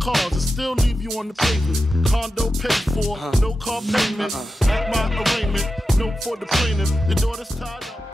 cars and still leave you on the pavement. Condo paid for, uh-huh. no car payment. Uh-uh. At my arraignment, note for the plaintiff. Your daughter's tied up.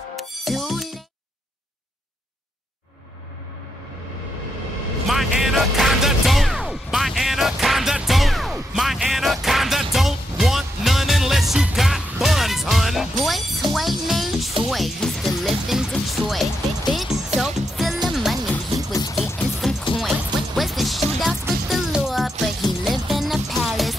My anaconda don't. My anaconda don't. My anaconda don't want none unless you got buns, hun. Boy toy named Troy used to live in Detroit.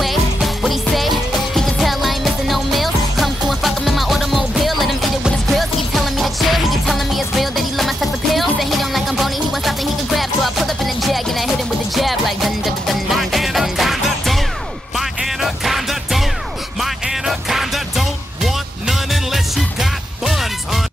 Way, what he say? He can tell I ain't missing no meals. Come through and fuck him in my automobile. Let him eat it with his grills. He keep telling me to chill. He keep telling me it's real that he love my sex appeal. He said he don't like I'm bony. He wants something he can grab. So I pull up in a jag and I hit him with a jab like dun dun dun dun dun. anaconda don't. My anaconda don't. My anaconda don't want none unless you got buns, hun.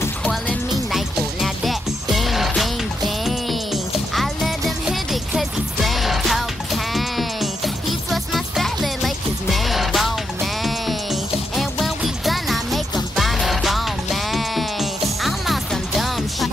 He's calling me Nyquil. Now that bang bang bang, I let him hit it 'cause he slang cocaine. He twists my salad like his name Romaine. And when we done, I make him buy me Romaine. I'm on some dumb shit.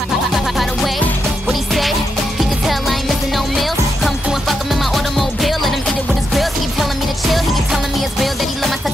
By the way, what he say? He can tell I ain't missing no meals. Come through and fuck him in my automobile. Let him eat it with his grills. He keep telling me to chill. He keep telling me it's real that he love my sex